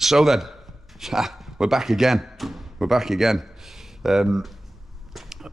So then, we're back again. We're back again. Um,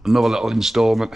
another little instalment.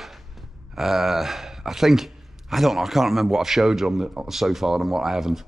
Uh, I think I don't know. I can't remember what I've showed you on the so far and what I haven't,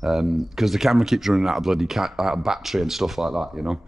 because the camera keeps running out of bloody ca- out of battery and stuff like that. You know.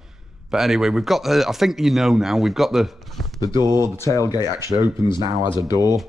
But anyway, we've got the. I think you know now. We've got the the door. The tailgate actually opens now as a door.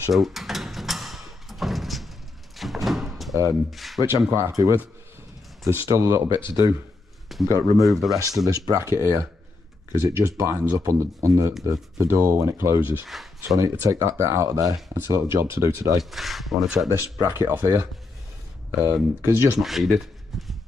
So, um, which I'm quite happy with. There's still a little bit to do. I've got to remove the rest of this bracket here because it just binds up on the on the, the, the door when it closes. So I need to take that bit out of there. That's a little job to do today. I want to take this bracket off here because um, it's just not needed.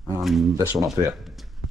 And this one off here,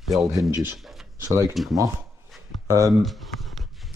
the old hinges, so they can come off. Um,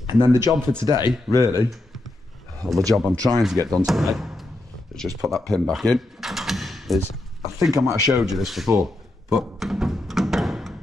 and then the job for today, really, or the job I'm trying to get done today, is just put that pin back in. Is I think I might have showed you this before, but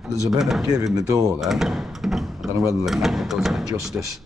there's a bit of give in the door there. I don't know whether the camera does it justice.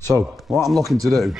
So what I'm looking to do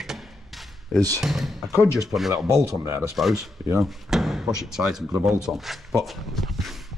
is I could just put a little bolt on there, I suppose, you know, push it tight and put a bolt on. But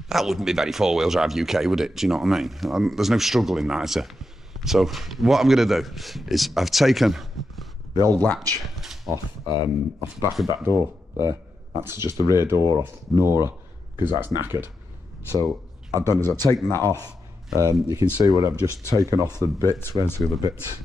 that wouldn't be very four wheel drive UK, would it? Do you know what I mean? There's no struggle in that? So what I'm going to do is I've taken the old latch off um, off the back of that door there. That's just the rear door off Nora because that's knackered. So I've done is I've taken that off. Um, you can see what I've just taken off the bits. Where's the other bits?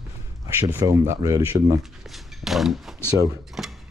I should have filmed that really, shouldn't I? Um, so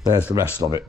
there's the rest of it.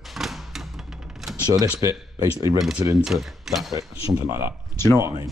So this bit basically riveted into that bit, something like that. Do you know what I mean?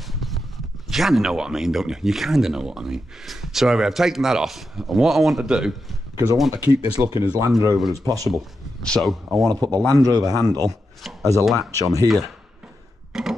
You kind of know what I mean, don't you? You kind of know what I mean. So anyway, I've taken that off, and what I want to do, because I want to keep this looking as Land Rover as possible, so I want to put the Land Rover handle as a latch on here,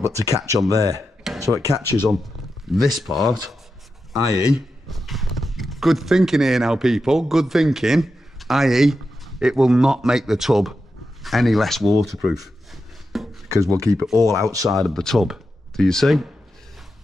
but to catch on there, so it catches on this part, i.e., good thinking here now, people. Good thinking, i.e., it will not make the tub any less waterproof because we'll keep it all outside of the tub. Do you see?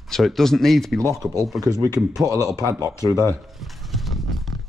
So it doesn't need to be lockable because we can put a little padlock through there.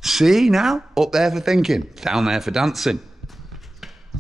See now? Up there for thinking, down there for dancing.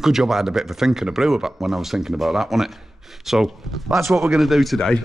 Good job I had a bit of a thinking of brew about when I was thinking about that, wasn't it? So that's what we're going to do today,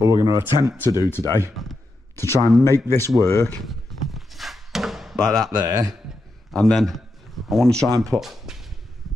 or we're going to attempt to do today, to try and make this work like that there. And then I want to try and put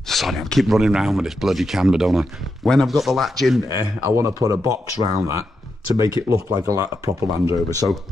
Sorry, I keep running around with this bloody camera, don't I? When I've got the latch in there, I want to put a box round that to make it look like a, a proper Land Rover. So,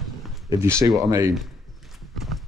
if you see what I mean,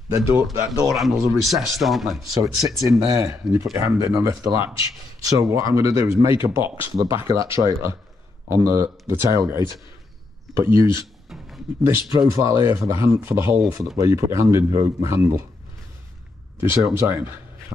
the door, that door handles are recessed, aren't they? So it sits in there, and you put your hand in and lift the latch. So what I'm going to do is make a box for the back of that trailer on the, the tailgate, but use this profile here for the hand for the hole for the, where you put your hand in to open the handle. Do you see what I'm saying?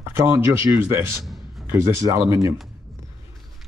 I can't just use this because this is aluminium.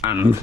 And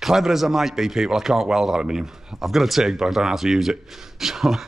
clever as I might be, people, I can't weld aluminium. I've got a TIG, but I don't know how to use it. So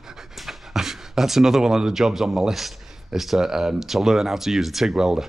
that's another one of the jobs on my list is to um, to learn how to use a TIG welder.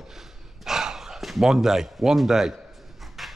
One day, one day,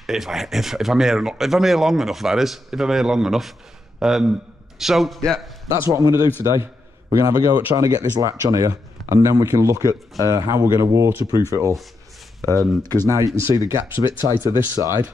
if I if, if I'm here if I'm here long enough, that is, if I'm here long enough. Um, so yeah, that's what I'm going to do today. We're going to have a go at trying to get this latch on here, and then we can look at uh, how we're going to waterproof it off. Because um, now you can see the gap's a bit tighter this side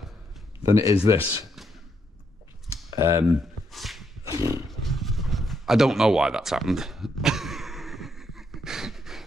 than it is this. Um, I don't know why that's happened.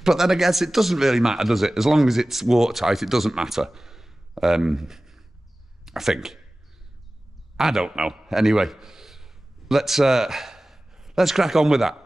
but then I guess it doesn't really matter, does it? As long as it's watertight, it doesn't matter. Um, I think. I don't know. Anyway, let's uh, let's crack on with that.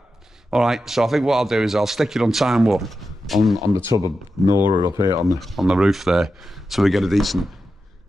All right. So I think what I'll do is I'll stick it on time warp on on the tub of Nora up here on the on the roof there, so we get a decent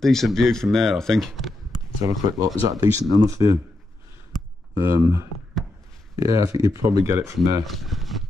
decent view from there. I think. Let's have a quick look. Is that decent enough view? Um, yeah, I think you'd probably get it from there.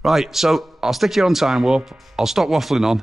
Right, so I'll stick you on time warp. I'll stop waffling on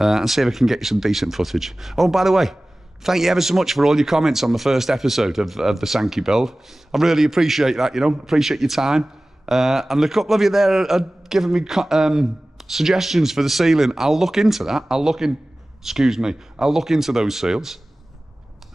uh, and see if I can get you some decent footage. Oh, by the way, thank you ever so much for all your comments on the first episode of, of the Sankey build. I really appreciate that, you know, appreciate your time. Uh, and a couple of you there are, are giving me um, suggestions for the ceiling. I'll look into that. I'll look in, excuse me, I'll look into those seals.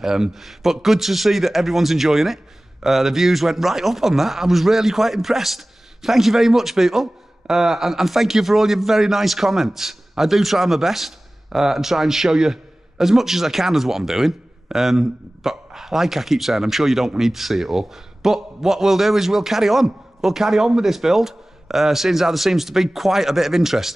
Um, but good to see that everyone's enjoying it. Uh, the views went right up on that. I was really quite impressed. Thank you very much, people. Uh, and, and, thank you for all your very nice comments. I do try my best uh, and try and show you as much as I can as what I'm doing. Um, but like I keep saying, I'm sure you don't need to see it all. But what we'll do is we'll carry on. We'll carry on with this build, uh, since there seems to be quite a bit of interest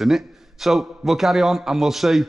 in it. So we'll carry on and we'll see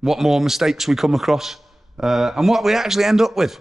what more mistakes we come across uh, and what we actually end up with.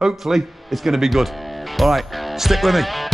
Hopefully, it's going to be good. All right, stick with me.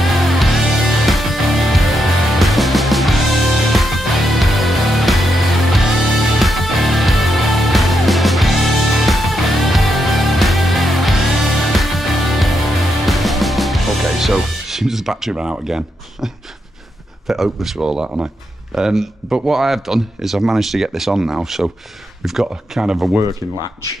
Battery ran out again. Bit hopeless with all that, aren't I? Um, but what I have done is I've managed to get this on now, so we've got a kind of a working latch.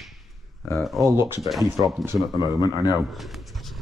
Uh, all looks a bit Heath Robinson at the moment, I know,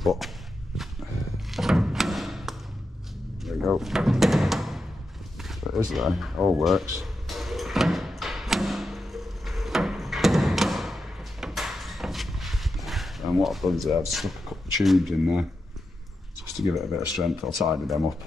but there we go. It is there, all works. And what I've done is I've stuck a couple of tubes in there to give it a bit of strength. I'll tidy them up.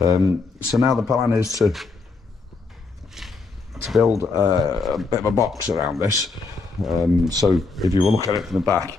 Um, so now the plan is to to build uh, a bit of a box around this. Um, so if you were looking at it from the back,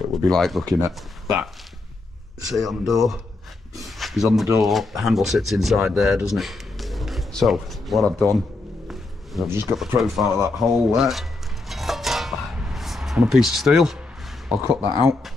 it would be like looking at that. See on the door? Because on the door, the handle sits inside there, doesn't it? So what I've done is I've just got the profile of that hole there on a piece of steel. I'll cut that out,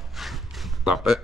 that bit.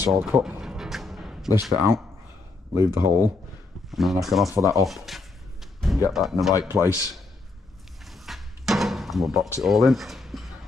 So I'll cut this bit out, leave the hole, and then I can offer that up and get that in the right place. And we'll box it all in.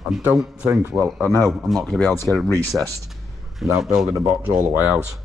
I don't think, well, I know I'm not going to be able to get it recessed without building a box all the way out.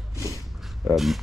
Um,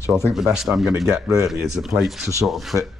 so I think the best I'm going to get really is a plate to sort of fit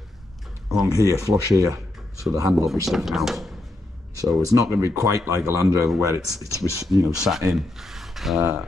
along here, flush here, so the handle will be sticking out. So it's not going to be quite like a Land Rover where it's it's you know sat in uh,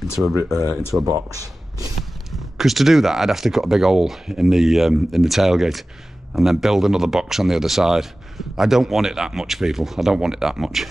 into a uh, into a box. Because to do that, I'd have to cut a big hole in the um, in the tailgate, and then build another box on the other side. I don't want it that much, people. I don't want it that much.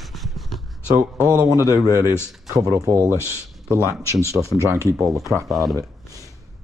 So all I want to do really is cover up all this, the latch and stuff, and try and keep all the crap out of it.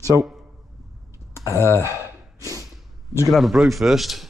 So, uh, just gonna have a brew first.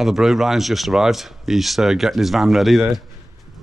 Have a brew. Ryan's just arrived. He's uh, getting his van ready there.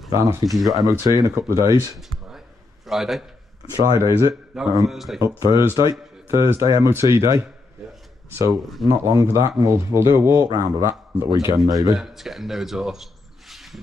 Van, I think he's got MOT in a couple of days. Right. Friday. Friday, is it? No, Thursday. Oh, Thursday. Thursday MOT day. Yeah. So not long for that, and we'll we'll do a walk round of that the weekend maybe. Yeah, it's getting no exhaust.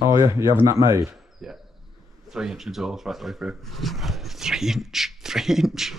Oh yeah, you having that made? Yeah. Three inch exhaust right the way through. Three inch, three inch.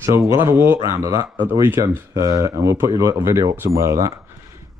So we'll have a walk round of that at the weekend, uh, and we'll put you a little video up somewhere of that.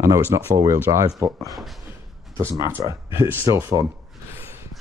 I know it's not four wheel drive, but it doesn't matter. It's still fun.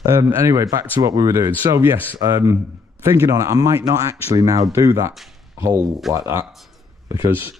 Um, anyway, back to what we were doing. So yes, um, thinking on it, I might not actually now do that hole like that because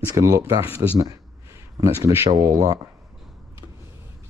it's going to look daft, isn't it? And it's going to show all that.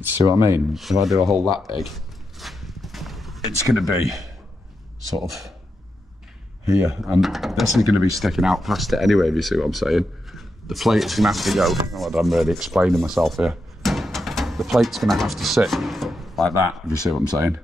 See what I mean? If I do a hole that big, it's going to be sort of here, and this is going to be sticking out past it anyway. If you see what I'm saying, the plate's gonna have to go. Whether I'm really explaining myself here. The plate's gonna have to sit like that, if you see what I'm saying.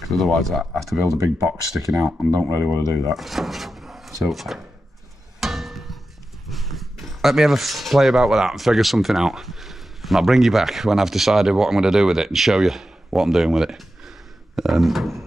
Because otherwise I have to build a big box sticking out and don't really want to do that. So let me have a play about with that and figure something out. And I'll bring you back when I've decided what I'm going to do with it and show you what I'm doing with it. Um,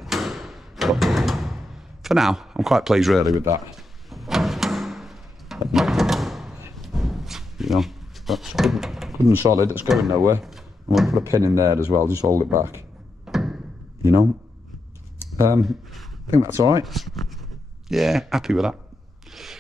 for now, I'm quite pleased really with that. You know, that's good, good and solid. It's going nowhere. I'm going to put a pin in there as well, just hold it back. You know, um, I think that's all right. Yeah, happy with that.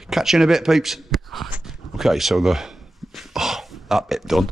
Catch you in a bit, peeps. Okay, so the oh, that bit done.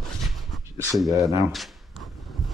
You see there now.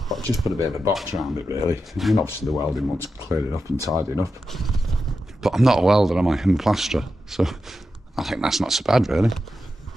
But just put a bit of a box around it, really. I mean, obviously the welding wants cleared it up and tidied up. But I'm not a welder, am I? I'm a plasterer, so I think that's not so bad, really.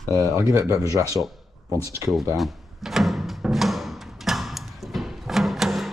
Uh, I'll give it a bit of a dress up once it's cooled down.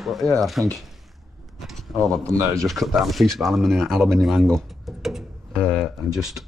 But yeah, I think all I've done there is just cut down a piece of aluminium, aluminium angle uh, and just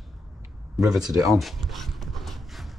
riveted it on.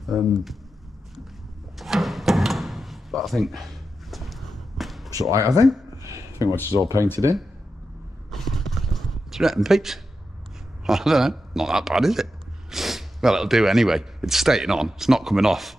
Um, but I think it's all right, I think. I think once it's all painted in. Do you reckon, peeps? I don't know. Not that bad, is it? Well, it'll do anyway. It's staying on. It's not coming off.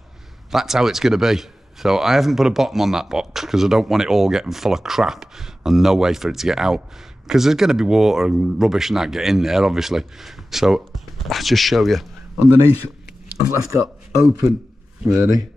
That's how it's going to be. So I haven't put a bottom on that box because I don't want it all getting full of crap and no way for it to get out. Because there's going to be water and rubbish and that get in there, obviously. So I'll just show you. Underneath, I've left that open, really.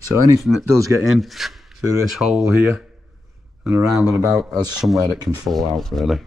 So anything that does get in through this hole here and around and about has somewhere that can fall out, really.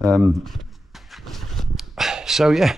Um, so yeah,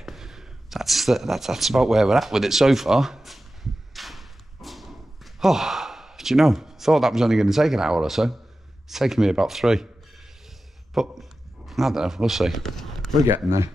that's the, that's that's about where we're at with it so far. Oh, do you know? Thought that was only going to take an hour or so. It's taken me about three. But I don't know. We'll see. We're getting there.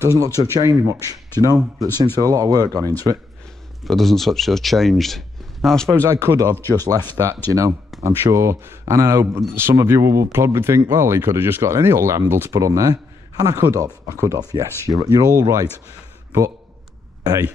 Doesn't look to have changed much. Do you know? There seems to be a lot of work gone into it, but it doesn't such have changed. Now I suppose I could have just left that. Do you know? I'm sure, and I know some of you will probably think, well, he could have just got any old handle to put on there, and I could have. I could have. Yes, you're you're all right, but hey,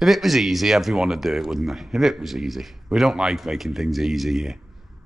if it was easy, everyone would do it, wouldn't they? If it was easy, we don't like making things easy here.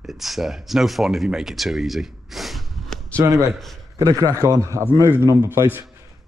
It's uh, it's no fun if you make it too easy. So anyway, gonna crack on. I've removed the number plate.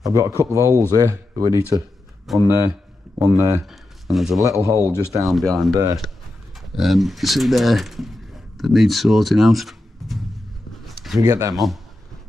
I've got a couple of holes here that we need to one there, one there, and there's a little hole just down behind there. Um, you see there that needs sorting out. If we get them on,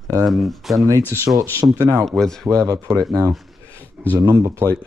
um, then I need to sort something out with wherever I put it now. There's a number plate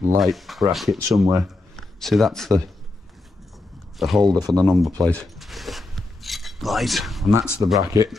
light bracket somewhere. See, that's the the holder for the number plate. Right, and that's the bracket.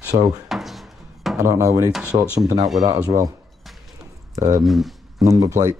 So, I don't know, we need to sort something out with that as well. Um, number plate.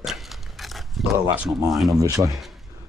Well, that's not mine, obviously.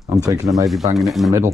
I'm thinking of maybe banging it in the middle.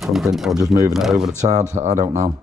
Something, or just moving it over the tad. I don't know.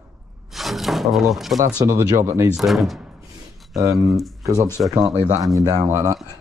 Have a look. But that's another job that needs doing. Because obviously I can't leave that hanging down like that.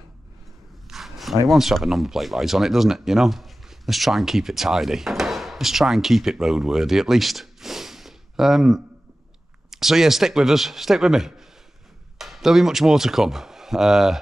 And it wants to have a number plate light on it, doesn't it? You know? Let's try and keep it tidy. Let's try and keep it roadworthy at least. Um, so yeah, stick with us. Stick with me. There'll be much more to come. Uh,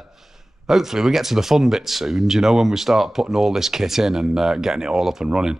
hopefully, we get to the fun bit soon. do You know, when we start putting all this kit in and uh, getting it all up and running.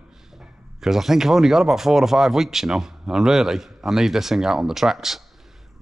Because I think I've only got about four or five weeks, you know, and really, I need this thing out on the tracks.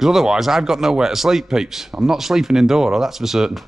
Because otherwise, I've got nowhere to sleep, peeps. I'm not sleeping indoor, that's for certain.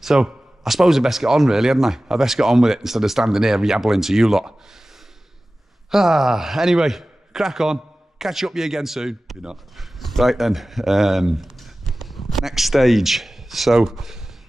So I suppose I best get on, really, hadn't I? I best get on with it instead of standing here yabbling to you lot. Ah, anyway, crack on. Catch up with you again soon. You're not. Right then. Um, next stage. So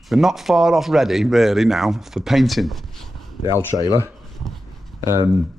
we're not far off ready, really, now for painting the L trailer. Um,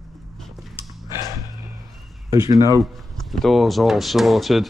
as you know, the door's all sorted.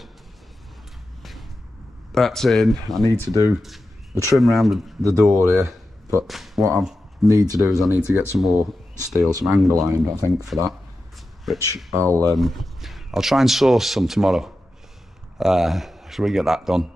That's in. I need to do the trim around the, the door here. But what I need to do is I need to get some more steel, some angle iron, I think, for that. Which I'll um, I'll try and source some tomorrow. Uh, so we get that done.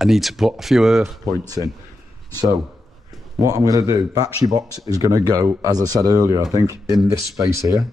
I need to put a few earth points in. So what I'm going to do, battery box is going to go, as I said earlier, I think, in this space here.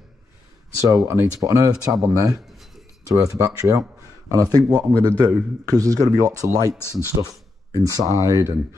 So I need to put an earth tab on there to earth the battery out. And I think what I'm going to do, because there's going to be lots of lights and stuff inside and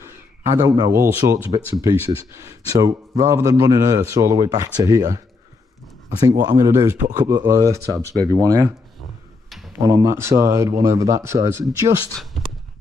I don't know, all sorts of bits and pieces. So rather than running earths all the way back to here, I think what I'm going to do is put a couple of earth tabs, maybe one here, one on that side, one over that side, so just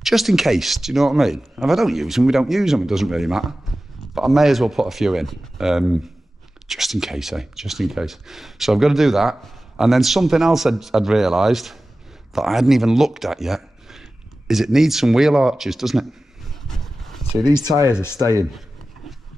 just in case. Do you know what I mean? If I don't use them, we don't use them. It doesn't really matter. But I may as well put a few in, um, just in case, eh? Just in case. So I've got to do that, and then something else I'd, I'd realised that I hadn't even looked at yet is it needs some wheel arches, doesn't it? See, these tyres are staying,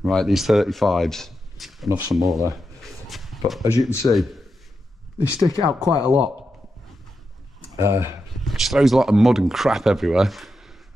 right? These 35s, enough some more there. But as you can see, they stick out quite a lot. Uh, which throws a lot of mud and crap everywhere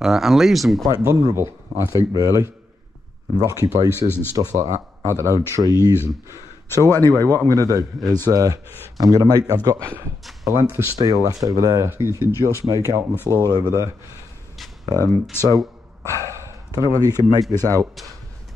uh, and leaves them quite vulnerable, I think, really. In rocky places and stuff like that. I don't know, trees and. So anyway, what I'm going to do is uh, I'm going to make. I've got a length of steel left over there. I think you can just make out on the floor over there. Um, so I don't know whether you can make this out.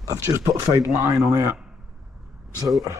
I've just put a faint line on here. So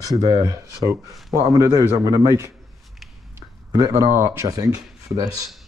see there. So what I'm going to do is I'm going to make a bit of an arch, I think, for this.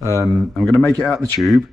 Um, I'm going to make it out of the tube,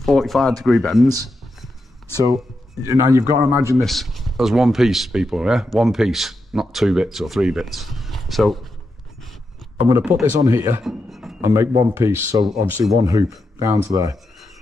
45 degree bends. So know you've got to imagine this as one piece, people. Yeah, one piece, not two bits or three bits. So I'm going to put this on here and make one piece. So obviously one hoop down to there.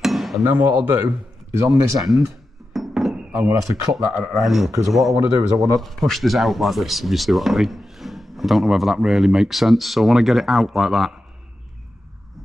And then what I'll do is on this end, I'm going to have to cut that at an angle because what I want to do is I want to push this out like this, if you see what I mean. I don't know whether that really makes sense. So I want to get it out like that.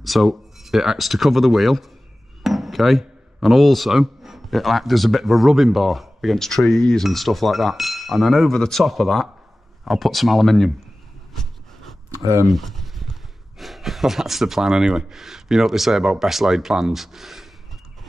So it acts to cover the wheel, okay? And also, it'll act as a bit of a rubbing bar against trees and stuff like that. And then over the top of that, I'll put some aluminium. Um, that's the plan anyway. You know what they say about best laid plans.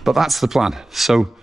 But that's the plan. So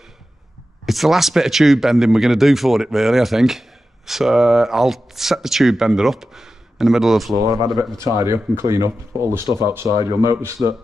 it's the last bit of tube bending we're going to do for it, really, I think. So uh, I'll set the tube bender up in the middle of the floor. I've had a bit of a tidy up and clean up, put all the stuff outside. You'll notice that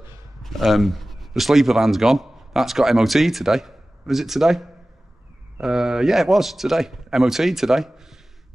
um, the sleeper van's gone. That's got MOT today. Was it today? Uh, yeah, it was today. MOT today.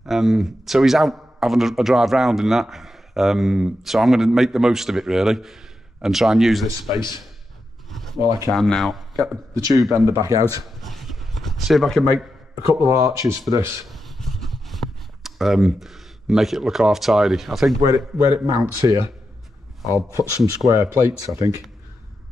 Um, so he's out having a, a drive round in that. Um, so I'm going to make the most of it really and try and use this space while I can now. Get the, tube bender back out. See if I can make a couple of arches for this. Um, make it look half tidy. I think where it where it mounts here, I'll put some square plates. I think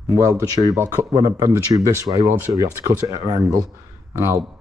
weld the tube. I'll cut when I bend the tube this way. Well, obviously we have to cut it at an angle, and I'll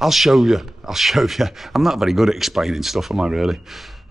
I'll show you. I'll show you. I'm not very good at explaining stuff, am I really?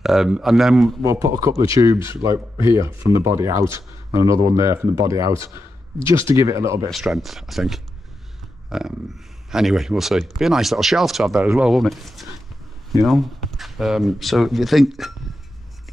Um, and then we'll put a couple of tubes like here from the body out, and another one there from the body out, just to give it a little bit of strength. I think. Um, anyway, we'll see. Be a nice little shelf to have there as well, wouldn't it? You know. Um, so you think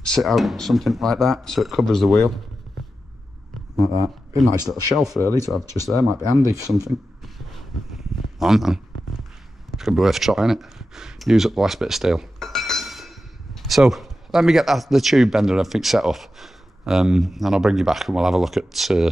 sit out something like that so it covers the wheel like that. Be a nice little shelf really to have just there. Might be handy for something. I don't know. Could be worth trying it. Use up the last bit of steel. So let me get that, the tube bender and everything set up, um, and I'll bring you back and we'll have a look at uh,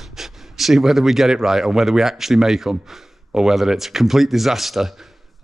see whether we get it right or whether we actually make them, or whether it's a complete disaster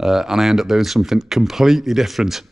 uh, and I end up doing something completely different.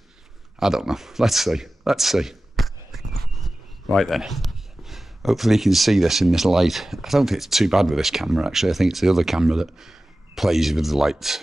I don't know. Let's see. Let's see. Right then. Hopefully you can see this in this light. I don't think it's too bad with this camera actually. I think it's the other camera that plays with the lights.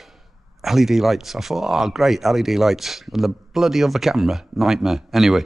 LED lights. I thought, oh great, LED lights. And the bloody other camera, nightmare. Anyway,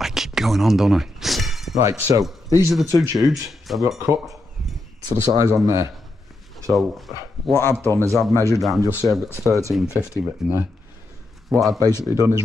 I keep going on, don't I? Right, so these are the two tubes I've got cut to the size on there. So what I've done is I've measured around, you'll see I've got 1350 written there. What I've basically done is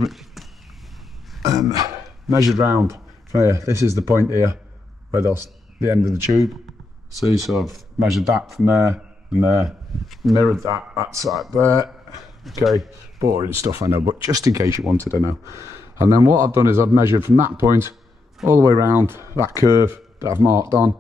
um, measured round here. This is the point here where there's the end of the tube. See, so I've measured that from there and there, mirrored that, that side there. Okay, boring stuff I know, but just in case you wanted to know. And then what I've done is I've measured from that point all the way around that curve that I've marked on,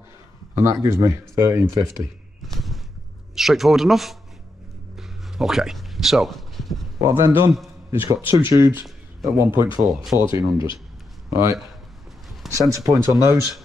and that gives me 1350. Straightforward enough? Okay, so what I've then done is got two tubes at 1.4, 1400. All right, centre point on those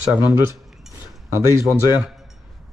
700. Now these ones here,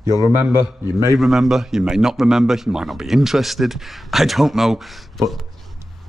you'll remember, you may remember, you may not remember, you might not be interested, I don't know, but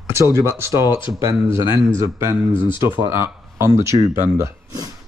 I told you about starts of bends and ends of bends and stuff like that on the tube bender.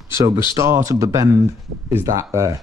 So the start of the bend is that there.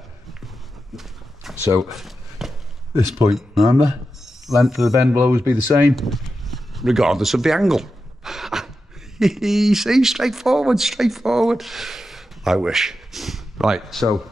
So this point, remember? Length of the bend will always be the same, regardless of the angle. See, straightforward, straightforward. I wish. Right, so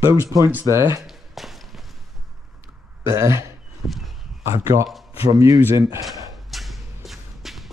those points there, there, I've got from using,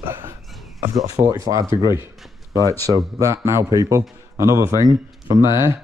I've got a 45 degree. Right, so that now, people, another thing, from there,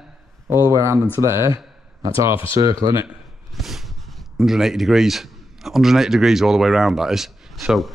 all the way around into there, that's half a circle, isn't it? 180 degrees. 180 degrees all the way around, that is. So,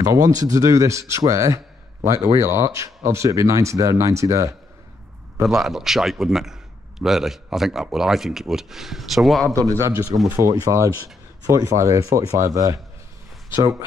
if I wanted to do this square, like the wheel arch, obviously it'd be 90 there and 90 there. But that'd look shite, wouldn't it? Really, I think that would. I think it would. So what I've done is I've just gone with 45s. 45 here, 45 there. So,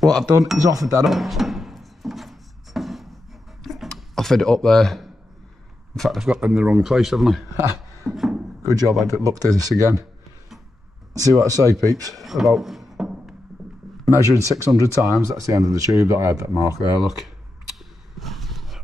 what I've done is offered that up. Offered it up there. In fact, I've got them in the wrong place, haven't I? Good job I looked at this again. See what I say, peeps? About measured 600 times. That's the end of the tube that I had that mark there, look.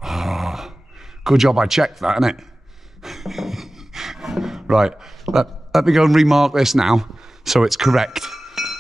Oh, good job I checked that, innit? right, let, let me go and remark this now so it's correct.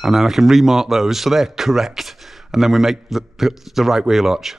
And then I can remark those so they're correct. And then we make the, the, the right wheel arch.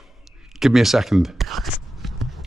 Give me a second.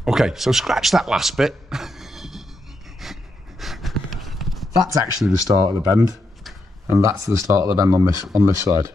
Okay, so scratch that last bit. that's actually the start of the bend. And that's the start of the bend on this on this side.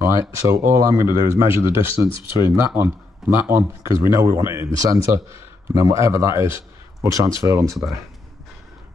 Alright, so all I'm going to do is measure the distance between that one and that one, because we know we want it in the centre. And then whatever that is, we'll transfer onto there.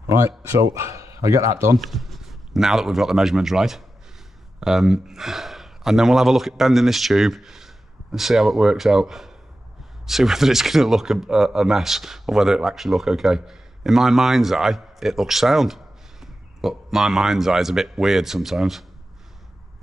Right, so I get that done now that we've got the measurements right. Um, and then we'll have a look at bending this tube and see how it works out. See whether it's going to look a, a, mess or whether it'll actually look okay. In my mind's eye, it looks sound. But my mind's eye is a bit weird sometimes.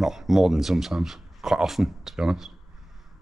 Well, more than sometimes. Quite often, to be honest.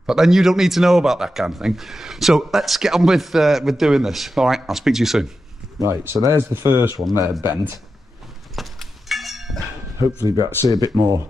But then you don't need to know about that kind of thing. So let's get on with, uh, with doing this. All right, I'll speak to you soon. Right, so there's the first one there, bent. Hopefully be able to see a bit more.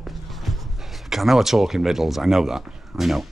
I know I talk in riddles, I know that. I know.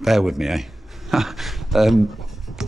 Bear with me, eh? um,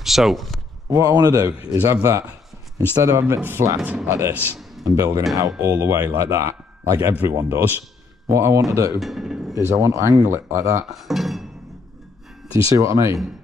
so, what I want to do is have that, instead of having it flat like this and building it out all the way like that, like everyone does, what I want to do is I want to angle it like that. Do you see what I mean?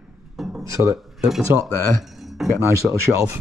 So that at the top there, get a nice little shelf,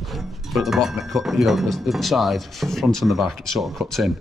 but at the bottom it cut, you know, the side, front and the back, it sort of cuts in.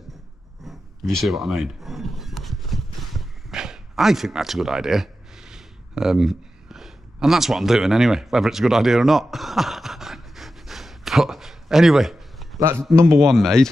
If you see what I mean. I think that's a good idea. Um, and that's what I'm doing anyway, whether it's a good idea or not. but anyway, that's number one made.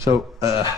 So, uh,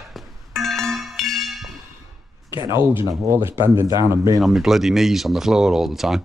getting old, you know, all this bending down and being on my bloody knees on the floor all the time.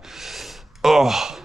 Oh,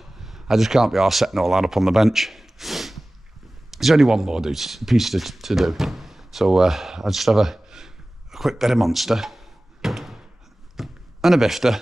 I just can't be arsed setting all that up on the bench. There's only one more dude, piece to, to do. So uh, I'll just have a, a quick bit of Monster and a Bifter,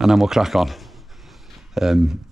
and then we'll crack on. Um,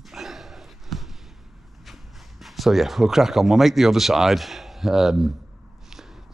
so yeah, we'll crack on. We'll make the other side. Um,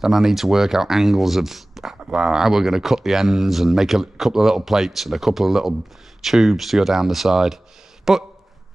then I need to work out angles of how we're going to cut the ends and make a couple of little plates and a couple of little tubes to go down the side. But,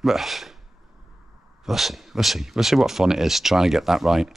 but we'll see, we'll see, we'll see what fun it is trying to get that right.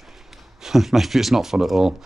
Maybe it's not fun at all.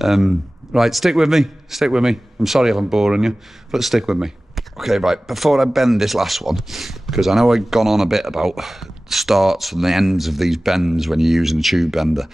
Um, right, stick with me, stick with me. I'm sorry if I'm boring you, but stick with me. Okay, right, before I bend this last one, because I know I've gone on a bit about starts and the ends of these bends when you're using a tube bender.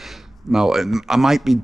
Now, I might be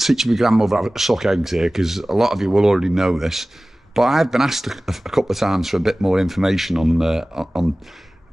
teaching my grandmother how to suck eggs here because a lot of you will already know this. But I've been asked a, a couple of times for a bit more information on uh, on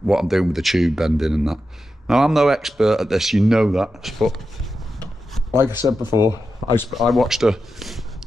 what I'm doing with the tube bending and that. Now I'm no expert at this, you know that. But like I said before, I, I watched a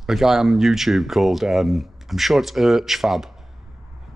a guy on YouTube called um, I'm sure it's Urchfab.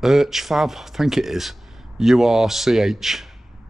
Urchfab, I think it is. U R C H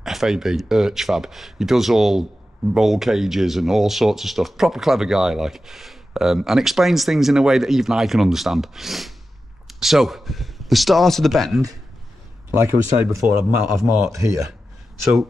F A B. Urchfab. He does all roll cages and all sorts of stuff. Proper clever guy, like, um, and explains things in a way that even I can understand. So, the start of the bend, like I was saying before, I've, mar- I've marked here. So,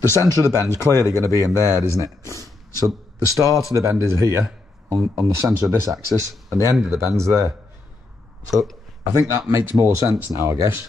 the centre of the bend is clearly going to be in there, isn't it? So, the start of the bend is here on, on the centre of this axis, and the end of the bend's there. So, I think that makes more sense now, I guess.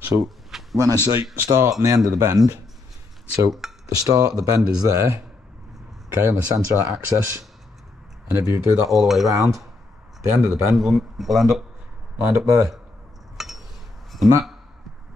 So, when I say start and the end of the bend, so the start the bend is there, okay, on the centre axis, and if you do that all the way around, the end of the bend will, will end up lined up there. And that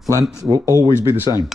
length will always be the same.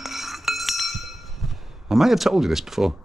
I may have told you this before.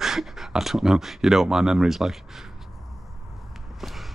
I don't know. You know what my memory's like.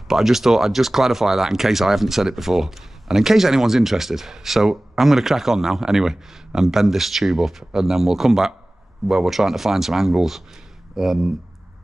But I just thought I'd just clarify that in case I haven't said it before. And in case anyone's interested. So I'm going to crack on now anyway and bend this tube up and then we'll come back where we're trying to find some angles um,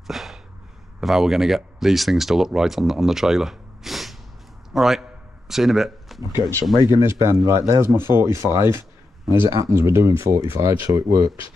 of how we're going to get these things to look right on the, on the trailer. All right, see you in a bit. Okay, so I'm making this bend, right, there's my 45. And as it happens, we're doing 45, so it works.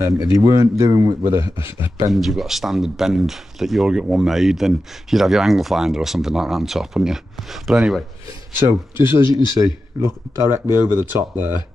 Um, if you weren't doing with, with a, a, bend, you've got a standard bend that you'll get one made, then you'd have your angle finder or something like that on top, wouldn't you? But anyway, so just as you can see, look directly over the top there,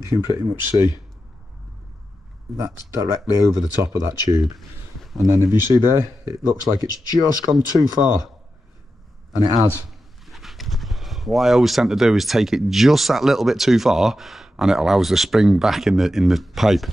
you can pretty much see that's directly over the top of that tube. And then if you see there, it looks like it's just gone too far. And it has. What I always tend to do is take it just that little bit too far and it allows the spring back in the in the pipe.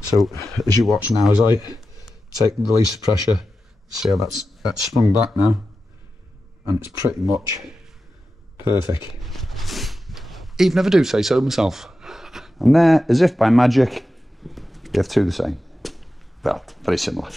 So as you watch now, as I take the release of pressure, see how that's that's sprung back now, and it's pretty much perfect. Even if I do say so myself. And there, as if by magic, you have two the same. Well, very similar.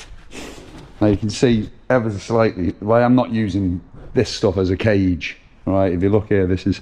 Now you can see ever so slightly why I'm not using this stuff as a cage. Right, if you look here, this is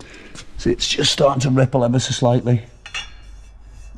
see it's just starting to ripple ever so slightly.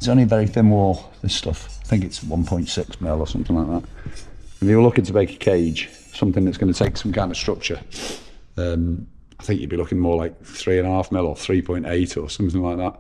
It's only a very thin wall, this stuff. I think it's 1.6 mil or something like that. If you're looking to make a cage, something that's going to take some kind of structure, um, I think you'd be looking more like three and a half mil or 3.8 or something like that.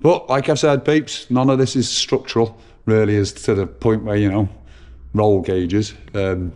But like I've said, peeps, none of this is structural, really, is to the point where, you know, roll cages. Um,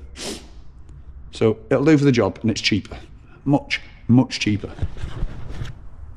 so it'll do for the job and it's cheaper. Much, much cheaper.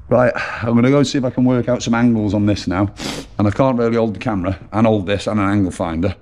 Right, I'm going to go and see if I can work out some angles on this now. And I can't really hold the camera and hold this and an angle finder.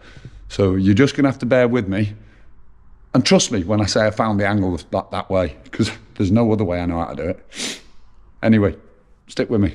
So you're just going to have to bear with me. And trust me when I say I found the angle that, that way, because there's no other way I know how to do it. Anyway, stick with me.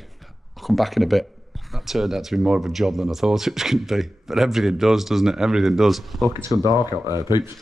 I'll come back in a bit. That turned out to be more of a job than I thought it was going to be. But everything does, doesn't it? Everything does. Look, it's gone dark out there, peeps.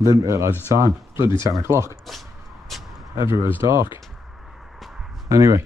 I didn't realise the time. Bloody 10 o'clock. Everywhere's dark. Anyway,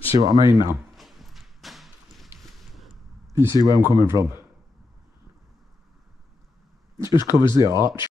see what I mean now? You see where I'm coming from? Just covers the arch.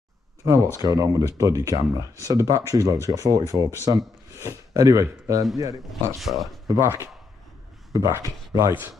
I don't know what's going on with this bloody camera. So the battery's low, it's got 44%. Anyway, um, yeah, that's fella. We're back. We're back. Right.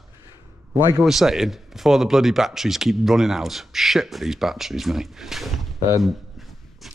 Like I was saying, before the bloody batteries keep running out, shit with these batteries, mate. Um,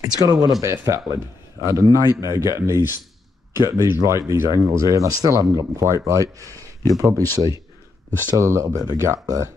it's got to want a bit of fettling. I had a nightmare getting these getting these right, these angles here, and I still haven't got them quite right. You'll probably see there's still a little bit of a gap there.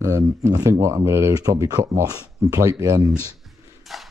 Um, and I think what I'm going to do is probably cut them off and plate the ends.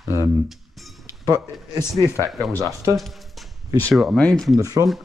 Um, but it's the effect I was after. You see what I mean from the front.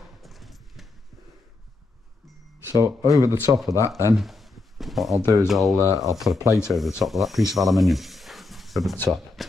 So over the top of that, then what I'll do is I'll uh, I'll put a plate over the top of that piece of aluminium over the top.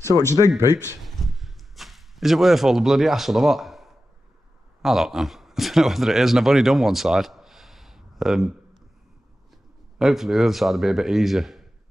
So what do you think, peeps? Is it worth all the bloody hassle or what? I don't know. I don't know whether it is, and I've only done one side. Um, hopefully the other side will be a bit easier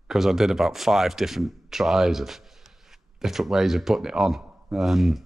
because I did about five different tries of different ways of putting it on. Um,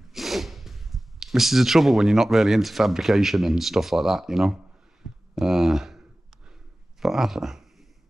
this is the trouble when you're not really into fabrication and stuff like that, you know. Uh, but I don't know.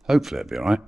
Hopefully it'll be alright.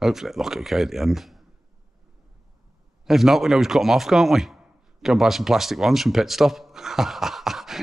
Hopefully it'll look okay at the end. If not, we can always cut them off, can't we? Go and buy some plastic ones from Pit Stop.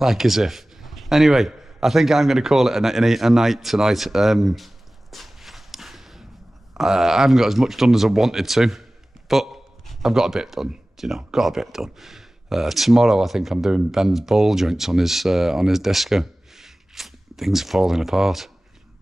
like as if. Anyway, I think I'm going to call it a, a, a night tonight. Um, uh, I haven't got as much done as I wanted to, but I've got a bit done. You know, got a bit done. Uh, tomorrow, I think I'm doing Ben's ball joints on his uh, on his disco. Things are falling apart.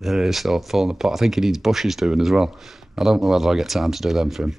They're still falling apart. I think he needs bushes doing as well. I don't know whether I get time to do them for him.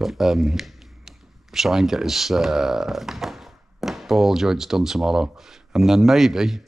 But um, try and get his uh, ball joints done tomorrow, and then maybe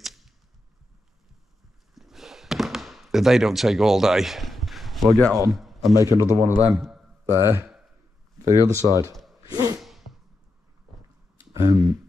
if they don't take all day, we'll get on and make another one of them there for the other side. Um,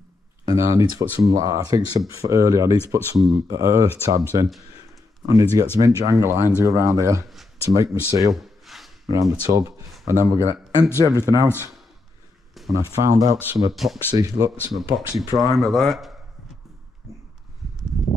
and I need to put some. I think some earlier. I need to put some earth tabs in. I need to get some inch angle lines around here to make my seal around the tub, and then we're going to empty everything out. And I found out some epoxy. Look, some epoxy primer there.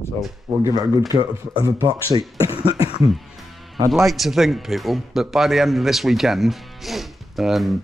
So we'll give it a good coat of, of epoxy. I'd like to think, people, that by the end of this weekend, um,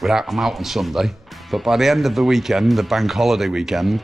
without I'm out on Sunday, but by the end of the weekend, the bank holiday weekend,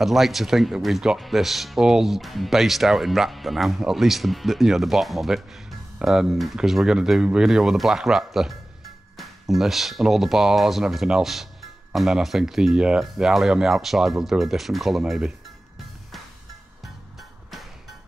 I'd like to think that we've got this all based out in Raptor now, at least the, the you know the bottom of it, because we're going to do we're going to go with the black Raptor on this and all the bars and everything else, and then I think the uh, the alley on the outside will do a different colour maybe.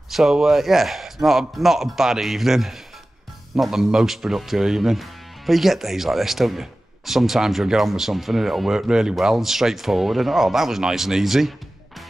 So uh, yeah, not a, not a bad evening, not the most productive evening, but you get days like this, don't you? Sometimes you'll get on with something and it'll work really well and straightforward, and oh, that was nice and easy.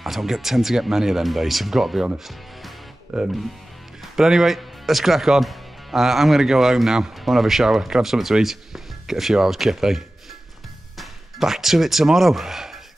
I don't get tend to get many of them days. I've got to be honest. Um, but anyway, let's crack on. Uh, I'm going to go home now. I want to have a shower, grab something to eat, get a few hours kip, eh? Back to it tomorrow.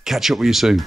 Catch up with you soon.